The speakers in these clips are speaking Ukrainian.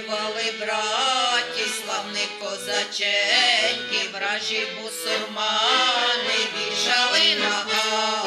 воювали браті, славні козаченьки, вражі бусурмани біжали на гал,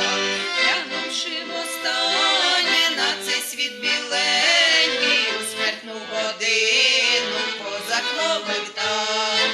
глянувши востаннє на цей світ біленький, у смертну годину козак нових дан.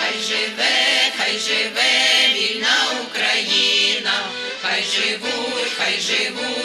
Хай живе, хай живе, вільна Україна, хай живуть, хай живуть.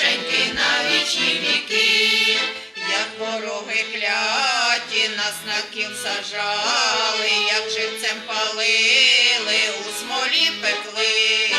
Вороженьки на вічні віки, як вороги кляті нас на кіл сажали, як живцем палили, у смолі пекли,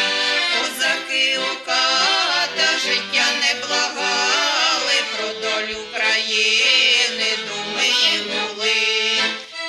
козаки у ката життя не благали, про долю країни думи їм були.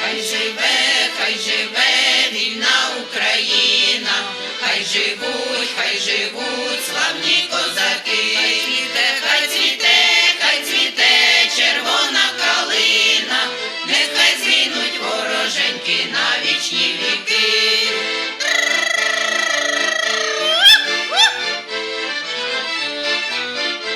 Хай живе, хай живе вільна Україна, хай живуть, хай живуть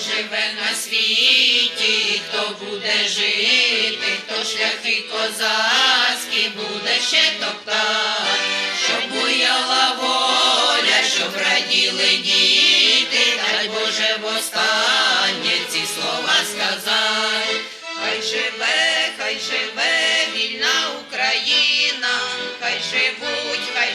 живе на світі, хто буде жити, хто шляхи козацькі буде ще топтати, щоб буяла воля, щоб раділи діти, дай Боже востаннє ці слова сказати. Хай живе, хай живе вільна Україна, хай живуть, хай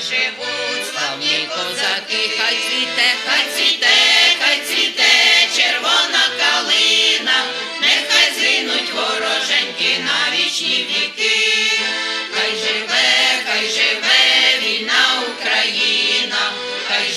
живуть славні козаки, хай цвіте, хай цвіте,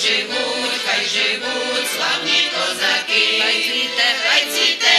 живуть, хай живуть славні козаки, хай цвіте, хай цвіте,